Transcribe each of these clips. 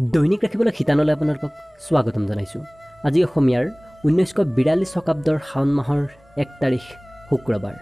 দৈনিক ৰাখিবলৈ শিতানলৈ আপোনালোকক স্বাগতম জনাইছোঁ। আজি অসমীয়াৰ ঊনৈছশ বিৰাল্লিছ শতাব্দৰ শাওণ মাহৰ এক তাৰিখ শুক্ৰবাৰ।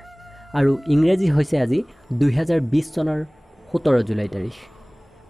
আৰু ইংৰাজী হৈছে আজি দুহেজাৰ বিছ চনৰ সোতৰ জুলাই তাৰিখ।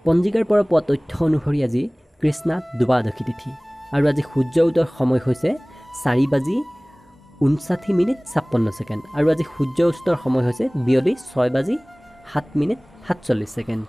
পঞ্জিকাৰ পৰা পোৱা তথ্য অনুসৰি আজি কৃষ্ণা দুবাদশী তিথি। আৰু আজি সূৰ্য উদয়ৰ সময় হৈছে চাৰি বাজি ঊনষাঠি মিনিট ছাপন্ন ছেকেণ্ড। আৰু আজি সূৰ্য অস্তৰ সময় হৈছে বিয়লি ছয় বাজি সাত মিনিট সাতচল্লিছ ছেকেণ্ড।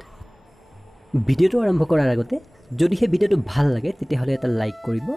ভিডিঅ'টো আৰম্ভ কৰাৰ আগতে যদিহে ভিডিঅ'টো ভাল লাগে তেতিয়াহ'লে এটা লাইক কৰিব।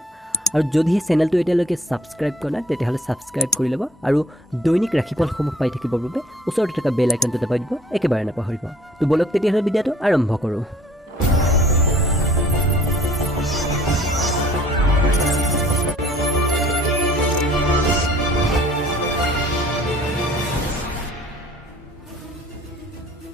আৰু যদিহে চেনেলটো এতিয়ালৈকে ছাবস্ক্ৰাইব কৰা নাই তেতিয়াহ'লে ছাবস্ক্ৰাইব কৰি ল'ব। আৰু দৈনিক ৰাশিফলসমূহ পাই থাকিবৰ বাবে ওচৰতে থকা বেল আইকনটো দবাই দিব একেবাৰে নাপাহৰিব। তো বলক তেতিয়াহ'লে ভিডিঅ'টো আৰম্ভ কৰোঁ।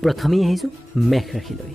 প্ৰথমেই আহিছোঁ মেঘ ৰাশিলৈ।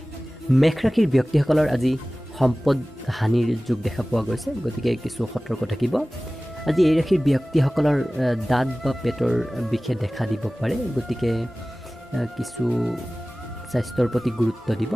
মেঘ ৰাশিৰ ব্যক্তিসকলৰ আজি সম্পদ হানিৰ যুগ দেখা পোৱা গৈছে গতিকে কিছু সতৰ্ক থাকিব। আজি এই ৰাশিৰ ব্যক্তিসকলৰ দাঁত বা পেটৰ বিষে দেখা দিব পাৰে গতিকে কিছু স্বাস্থ্যৰ প্ৰতি গুৰুত্ব দিব।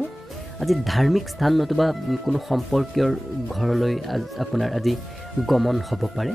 আজি ধাৰ্মিক স্থান নতুবা কোনো সম্পৰ্কীয়ৰ ঘৰলৈ আপোনাৰ আজি গমন হ'ব পাৰে।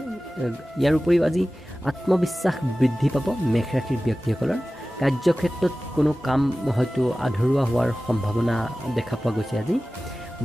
ইয়াৰ উপৰিও আজি আত্মবিশ্বাস বৃদ্ধি পাব মেঘ ৰাশিৰ ব্যক্তিসকলৰ। কাৰ্যক্ষেত্ৰত কোনো কাম হয়তো আধৰুৱা হোৱাৰ সম্ভাৱনা দেখা পোৱা গৈছে আজি।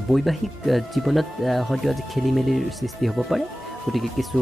বৈবাহিক জীৱনত হয়তো আজি খেলি মেলিৰ সৃষ্টি হ'ব পাৰে গতিকে কিছু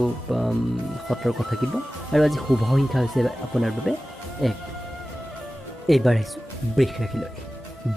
সতৰ্ক থাকিব। আৰু আজি শুভ সংখ্যা হৈছে আপোনাৰ বাবে এক। এইবাৰ আহিছোঁ বৃষ ৰাশিলৈ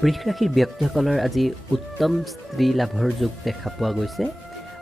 বৃষ ৰাশিৰ ব্যক্তিসকলৰ আজি উত্তম স্ত্ৰী লাভৰ যোগ দেখা পোৱা গৈছে।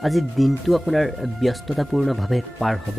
আজি দিনটো আপোনাৰ ব্যস্ততাপূৰ্ণভাৱে পাৰ হ'ব।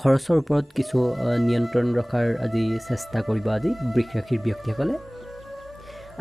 খৰচৰ ওপৰত কিছু নিয়ন্ত্ৰণ ৰখাৰ আজি চেষ্টা কৰিব আজি বৃষ ৰাশিৰ ব্যক্তিসকলে।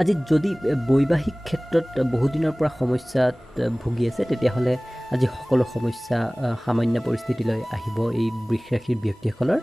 আজি যদি বৈবাহিক ক্ষেত্ৰত বহুদিনৰ পৰা সমস্যাত ভুগি আছে তেতিয়াহ'লে আজি সকলো সমস্যা সামান্য পৰিস্থিতিলৈ আহিব এই বৃষ ৰাশিৰ ব্যক্তিসকলৰ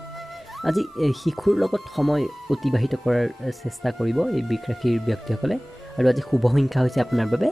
আজি শিশুৰ লগত সময় অতিবাহিত কৰাৰ চেষ্টা কৰিব এই বৃষ ৰাশিৰ ব্যক্তিসকলে। আৰু আজি শুভ সংখ্যা হৈছে আপোনাৰ বাবে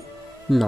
ন।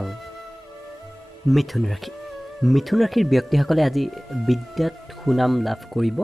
মিথুন ৰাশি। মিথুন ৰাশিৰ ব্যক্তিসকলে আজি বিদ্যাত সুনাম লাভ কৰিব।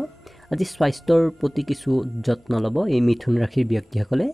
আজি স্বাস্থ্যৰ প্ৰতি কিছু যত্ন ল'ব এই মিথুন ৰাশিৰ ব্যক্তিসকলে।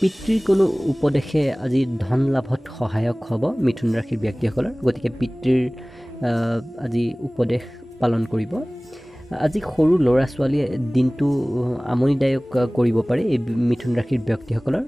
পিতৃৰ কোনো উপদেশে আজি ধন লাভত সহায়ক হ'ব মিথুন ৰাশিৰ ব্যক্তিসকলৰ। গতিকে পিতৃৰ আজি উপদেশ পালন কৰিব। আজি সৰু ল'ৰা ছোৱালীয়ে দিনটো আমনিদায়ক কৰিব পাৰে এই মিথুন ৰাশিৰ ব্যক্তিসকলৰ।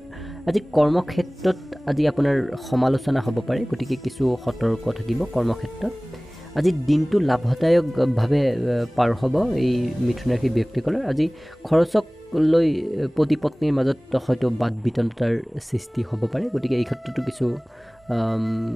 আজি কৰ্মক্ষেত্ৰত আজি আপোনাৰ সমালোচনা হ'ব পাৰে গতিকে কিছু সতৰ্ক থাকিব কৰ্মক্ষেত্ৰত। আজি দিনটো লাভদায়কভাৱে পাৰ হ'ব এই মিথুন ৰাশিৰ ব্যক্তিসকলৰ। আজি খৰচক লৈ পতি পত্নীৰ মাজত হয়তো বাদ বিতণ্ডতাৰ সৃষ্টি হ'ব পাৰে। গতিকে এই ক্ষেত্ৰতো কিছু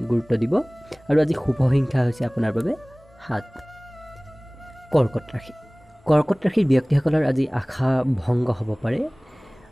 গুৰুত্ব দিব। আৰু আজি শুভ সংখ্যা হৈছে আপোনাৰ বাবে সাত। কৰ্কট ৰাশি। কৰ্কট ৰাশিৰ ব্যক্তিসকলৰ আজি আশা ভংগ হ'ব পাৰে।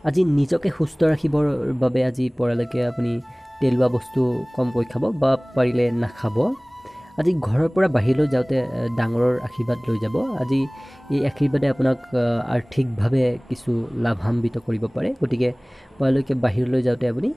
আজি নিজকে সুস্থ ৰাখিবৰ বাবে আজি পৰালৈকে আপুনি তেলোৱা বস্তু কমকৈ খাব বা পাৰিলে নাখাব। আজি ঘৰৰ পৰা বাহিৰলৈ যাওঁতে ডাঙৰৰ আশীৰ্বাদ লৈ যাব। আজি এই আশীৰ্বাদে আপোনাক আৰ্থিকভাৱে কিছু লাভান্বিত কৰিব পাৰে। গতিকে পৰালৈকে বাহিৰলৈ যাওঁতে আপুনি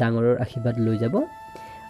ডাঙৰৰ আশীৰ্বাদ লৈ যাব।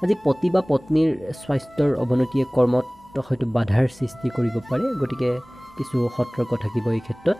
আজি পতি বা পত্নীৰ স্বাস্থ্যৰ অৱনতিয়ে কৰ্মত হয়তো বাধাৰ সৃষ্টি কৰিব পাৰে। গতিকে কিছু সতৰ্ক থাকিব এই ক্ষেত্ৰত।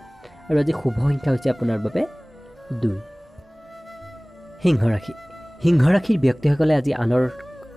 আৰু আজি শুভ সংখ্যা হৈছে আপোনাৰ বাবে দুই। সিংহ ৰাশি সিংহ ৰাশিৰ ব্যক্তিসকলে আজি আনৰ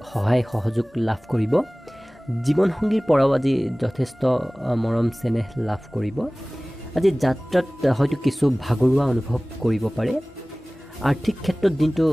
সহায় সহযোগ লাভ কৰিব। জীৱনসংগীৰ পৰাও আজি যথেষ্ট মৰম চেনেহ লাভ কৰিব। আজি যাত্ৰাত হয়তো কিছু ভাগৰুৱা অনুভৱ কৰিব পাৰে। আৰ্থিক ক্ষেত্ৰত দিনটো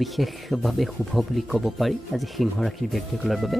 বিশেষভাৱে শুভ বুলি ক'ব পাৰি। আজি সিংহ ৰাশিৰ ব্যক্তিসকলৰ বাবে।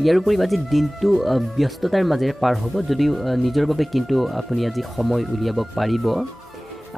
ইয়াৰ উপৰিও আজি দিনটো ব্যস্ততাৰ মাজেৰে পাৰ হ'ব। যদিও নিজৰ বাবে কিন্তু আপুনি আজি সময় উলিয়াব পাৰিব।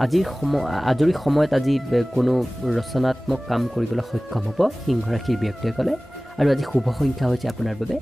আজিৰ সময় আজৰি সময়ত আজি কোনো ৰচনাত্মক কাম কৰিবলৈ সক্ষম হ'ব সিংহ ৰাশিৰ ব্যক্তিসকলে। আৰু আজি শুভ সংখ্যা হৈছে আপোনাৰ বাবে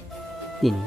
তিনি।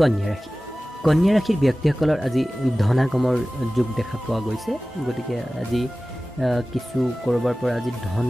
কন্যা ৰাশি কন্যা ৰাশিৰ ব্যক্তিসকলৰ আজি ধনাগমৰ যুগ দেখা পোৱা গৈছে। গতিকে আজি কিছু ক'ৰবাৰ পৰা আজি ধন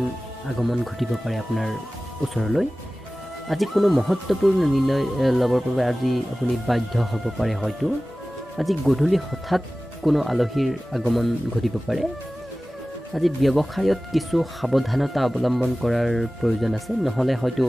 আগমন ঘটিব পাৰে আপোনাৰ ওচৰলৈ। আজি কোনো মহত্বপূৰ্ণ নিৰ্ণয় ল'বৰ বাবে আজি আপুনি বাধ্য হ'ব পাৰে হয়তো। আজি গধূলি হঠাৎ কোনো আলহীৰ আগমন ঘটিব পাৰে। আজি ব্যৱসায়ত কিছু সাৱধানতা অৱলম্বন কৰাৰ প্ৰয়োজন আছে। নহ'লে হয়তো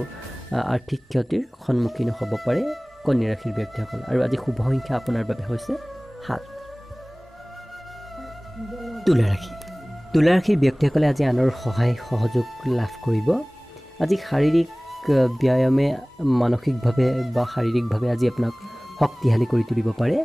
আৰ্থিক ক্ষতিৰ সন্মুখীন হ'ব পাৰে কন্যা ৰাশিৰ ব্যক্তিসকল। আৰু আজি শুভ সংখ্যা আপোনাৰ বাবে হৈছে সাত। তুলা ৰাশি তুলা ৰাশিৰ ব্যক্তিসকলে আজি আনৰ সহায় সহযোগ লাভ কৰিব। আজি শাৰীৰিক ব্যায়ামে মানসিকভাৱে বা শাৰীৰিকভাৱে আজি আপোনাক শক্তিশালী কৰি তুলিব পাৰে।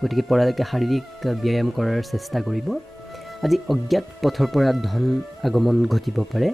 গতিকে পৰালৈকে শাৰীৰিক ব্যায়াম কৰাৰ চেষ্টা কৰিব। আজি অজ্ঞাত পথৰ পৰা ধন আগমন ঘটিব পাৰে।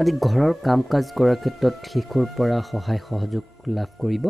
আজি ঘৰৰ কাম কাজ কৰাৰ ক্ষেত্ৰত শিশুৰ পৰা সহায় সহযোগ লাভ কৰিব।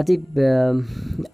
আজি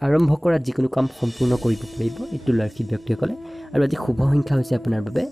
আৰম্ভ কৰা যিকোনো কাম সম্পূৰ্ণ কৰিব পাৰিব এই তুলাৰাশি ব্যক্তিসকলে। আৰু আজি শুভ সংখ্যা হৈছে আপোনাৰ বাবে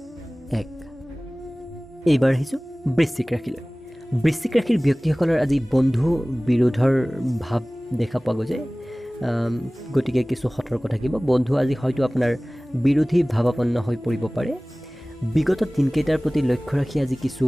এক। এইবাৰ আহিছোঁ বৃশ্চিক ৰাশিলৈ। বৃশ্চিক ৰাশিৰ ব্যক্তিসকলৰ আজি বন্ধু বিৰোধৰ ভাৱ দেখা পোৱা গৈছে। গতিকে কিছু সতৰ্ক থাকিব। বন্ধু আজি হয়তো আপোনাৰ বিৰোধী ভাৱাপন্ন হৈ পৰিব পাৰে। বিগত দিনকেইটাৰ প্ৰতি লক্ষ্য ৰাখি আজি কিছু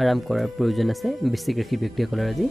আৰাম কৰাৰ প্ৰয়োজন আছে বৃশ্চিক ৰাশিৰ ব্যক্তিসকলৰ আজি।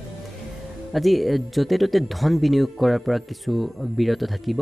আজি য'তে ত'তে ধন বিনিয়োগ কৰাৰ পৰা কিছু বিৰত থাকিব।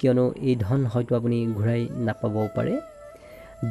কিয়নো এই ধন হয়তো আপুনি ঘূৰাই নাপাবও পাৰে।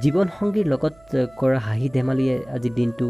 জীৱনসংগীৰ লগত কৰা হাঁহি ধেমালিয়ে আজি দিনটো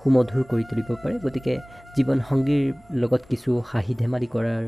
সুমধুৰ কৰি তুলিব পাৰে। গতিকে জীৱনসংগীৰ লগত কিছু হাঁহি ধেমালি কৰাৰ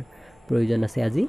প্ৰয়োজন আছে আজি।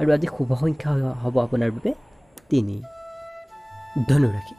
আৰু আজি শুভ সংখ্যা হ'ব আপোনাৰ বাবে তিনি। ধনুৰাশি।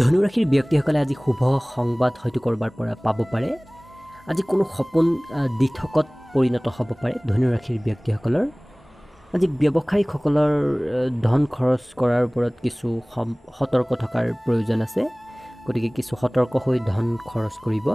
ধনুৰাশিৰ ব্যক্তিসকলে আজি শুভ সংবাদ হয়তো ক'ৰবাৰ পৰা পাব পাৰে। আজি কোনো সপোন দিঠকত পৰিণত হ'ব পাৰে ধনুৰাশিৰ ব্যক্তিসকলৰ। আজি ব্যৱসায়িকসকলৰ আ, ধন খৰচ কৰাৰ ওপৰত কিছু সম- সতৰ্ক থকাৰ প্ৰয়োজন আছে। গতিকে কিছু সতৰ্ক হৈ ধন খৰচ কৰিব।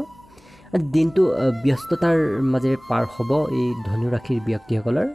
আজি দিনটো ব্যস্ততাৰ মাজেৰে পাৰ হ'ব এই ধনুৰাশিৰ ব্যক্তিসকলৰ।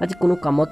আজি কোনো কামত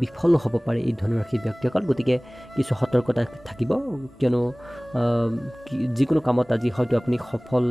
বিফলো হ'ব পাৰে এই ধনুৰাশিৰ ব্যক্তিসকল গতিকে কিছু সতৰ্কতা থাকিব। কিয়নো যিকোনো কামত আজি হয়তো আপুনি সফল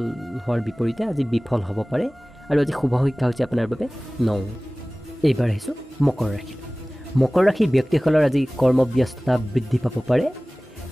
হোৱাৰ বিপৰীতে আজি বিফল হ'ব পাৰে আৰু আজি শুভ সংখ্যা হৈছে আপোনাৰ বাবে ন। এইবাৰ আহিছোঁ মকৰ ৰাশি। মকৰ ৰাশিৰ ব্যক্তিসকলৰ আজি কৰ্মব্যস্ততা বৃদ্ধি পাব পাৰে।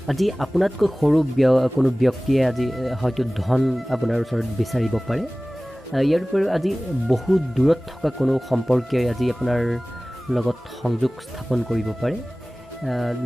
আজি আপোনাতকৈ সৰু ব্য- কোনো ব্যক্তিয়ে আজি হয়তো ধন আপোনাৰ ওচৰত বিচাৰিব পাৰে। ইয়াৰ উপৰিও আজি বহু দূৰত থকা কোনো সম্পৰ্কীয়ই আজি আপোনাৰ লগত সংযোগ স্থাপন কৰিব পাৰে।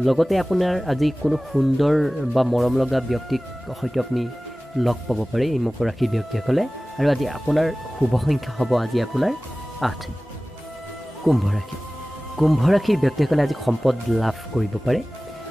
লগতে আপোনাৰ আজি কোনো সুন্দৰ বা মৰম লগা ব্যক্তিক হয়তো আপুনি লগ পাব পাৰে এই মকৰ ৰাশিৰ ব্যক্তিসকলে। আৰু আজি আপোনাৰ শুভ সংখ্যা হ'ব আজি আপোনাৰ আঠ। কুম্ভ ৰাশি। কুম্ভ ৰাশিৰ ব্যক্তিসকলে আজি সম্পদ লাভ কৰিব পাৰে।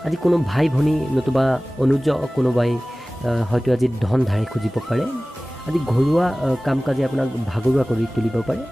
আজি কোনো ভাই ভনী নতুবা অনুজ কোনোবাই হয়তো আজি ধন ধাৰে খুজিব পাৰে। আজি ঘৰুৱা কাম কাজে আপোনাক ভাগৰুৱা কৰি তুলিব পাৰে।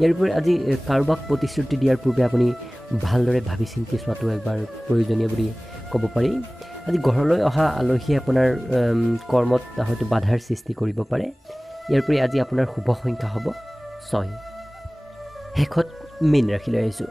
ইয়াৰ উপৰি আজি কাৰোবাক প্ৰতিশ্ৰুতি দিয়াৰ পূৰ্বে আপুনি ভালদৰে ভাবি চিন্তি চোৱাটো এবাৰ প্ৰয়োজনীয় বুলি ক'ব পাৰি। আজি ঘৰলৈ অহা আলহীয়ে আপোনাৰ কৰ্মত হয়তো বাধাৰ সৃষ্টি কৰিব পাৰে। ইয়াৰ উপৰি আজি আপোনাৰ শুভ সংখ্যা হ'ব ছয়। শেষত মীন ৰাশিলৈ আহিছোঁ।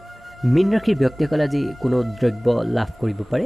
মীন ৰাশিৰ ব্যক্তিসকলে আজি কোনো দ্ৰব্য লাভ কৰিব পাৰে।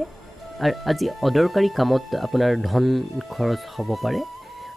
আৰু আজি অদৰকাৰী কামত আপোনাৰ ধন খৰচ হ'ব পাৰে।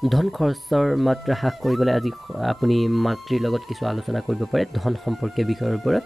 ধন খৰচৰ মাত্ৰা হ্ৰাস কৰিবলৈ আজি আপুনি মাতৃৰ লগত কিছু আলোচনা কৰিব পাৰে ধন সম্পৰ্কীয় বিষয়ৰ ওপৰত।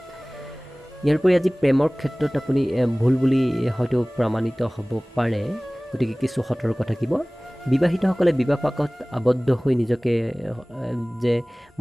ইয়াৰ উপৰি আজি প্ৰেমৰ ক্ষেত্ৰত আপুনি ভুল বুলি হয়তো প্ৰমাণিত হ'ব পাৰে গতিকে কিছু সতৰ্ক থাকিব। বিবাহিতসকলে বিবাহপাকত আবদ্ধ হৈ নিজকে যে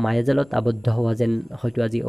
মায়াজালত আবদ্ধ হোৱা যেন হয়তো আজি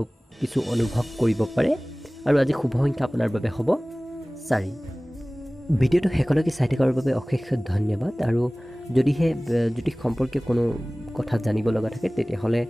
কিছু অনুভৱ কৰিব পাৰে আৰু আজি শুভ সংখ্যা আপোনাৰ বাবে হ'ব চাৰি। ভিডিঅ'টো শেষলৈকে চাই থকাৰ বাবে অশেষ ধন্যবাদ আৰু যদিহে জ্যোতিষ সম্পৰ্কীয় কোনো কথা জানিব লগা থাকে তেতিয়াহ'লে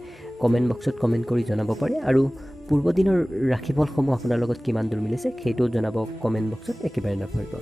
কমেণ্ট বক্সত কমেণ্ট কৰি জনাব পাৰে। আৰু পূৰ্বদিনৰ ৰাশিফলসমূহ আপোনাৰ লগত কিমান দূৰ মিলিছে সেইটোও জনাব কমেণ্ট বক্সত একেবাৰে নকৰিব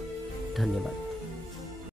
ধন্যবাদ।